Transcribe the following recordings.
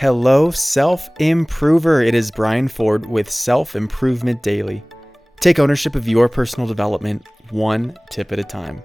Hello, self improver. It is Brian Ford with Self Improvement Daily. Take ownership of your personal development one tip at a time.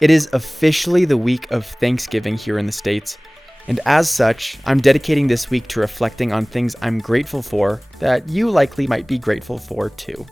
It is officially the week of Thanksgiving here in the States, and as such, I'm dedicating this week to reflecting on things I'm grateful for that you likely might be grateful for too.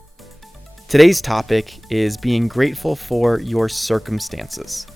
Today's topic is being grateful for your circumstances.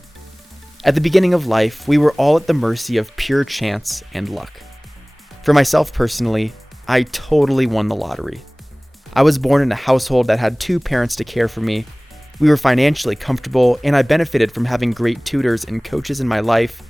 At the beginning of life, we were all at the mercy of pure chance and luck. For myself personally, I totally won the lottery. I was born in a household that had two parents to care for me. We were financially comfortable, and I benefited from having great tutors and coaches in my life.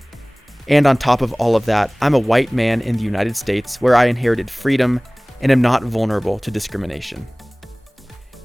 And on top of all of that, I'm a white man in the United States where I inherited freedom and am not vulnerable to discrimination.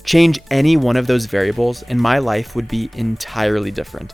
Change any one of those variables, and my life would be entirely different.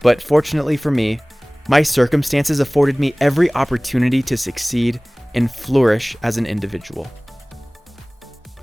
But fortunately for me, my circumstances afforded me every opportunity to succeed and flourish as an individual.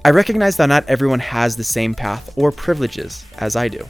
I recognize that not everyone has the same path or privileges as I do.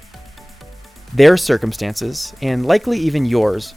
Their circumstances, and likely even yours,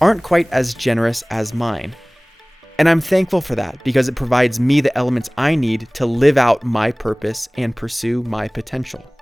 aren't quite as generous as mine. And I'm thankful for that because it provides me the elements I need to live out my purpose and pursue my potential.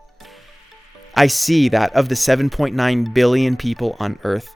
I see that of the 7.9 billion people on Earth,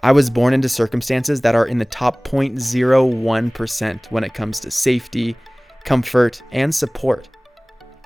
I was born into circumstances that are in the top 0.01% when it comes to safety, comfort, and support.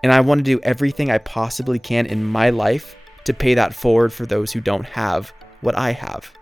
And I want to do everything I possibly can in my life to pay that forward for those who don't have what I have.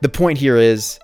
The point here is,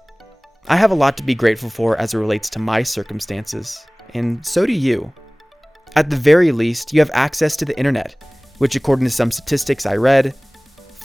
I have a lot to be grateful for as it relates to my circumstances, and so do you. At the very least, you have access to the internet which, according to some statistics I read,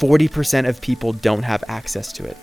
40% of people don't have access to it.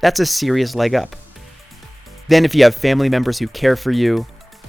That's a serious leg up. Then, if you have family members who care for you,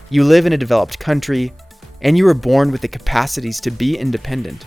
you live in a developed country, and you were born with the capacities to be independent,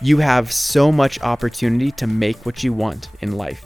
you have so much opportunity to make what you want in life.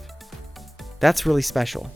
That's really special.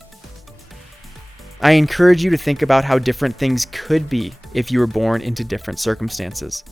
I encourage you to think about how different things could be if you were born into different circumstances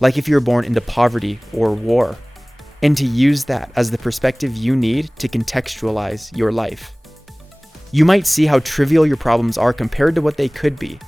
like if you were born into poverty or war, and to use that as the perspective you need to contextualize your life. You might see how trivial your problems are compared to what they could be,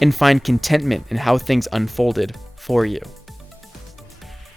and find contentment in how things unfolded for you.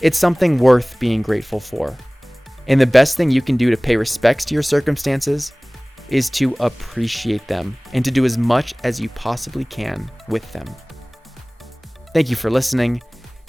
It's something worth being grateful for. And the best thing you can do to pay respects to your circumstances is to appreciate them and to do as much as you possibly can with them. Thank you for listening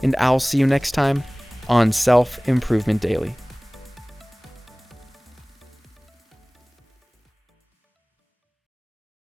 and I'll see you next time on Self Improvement Daily.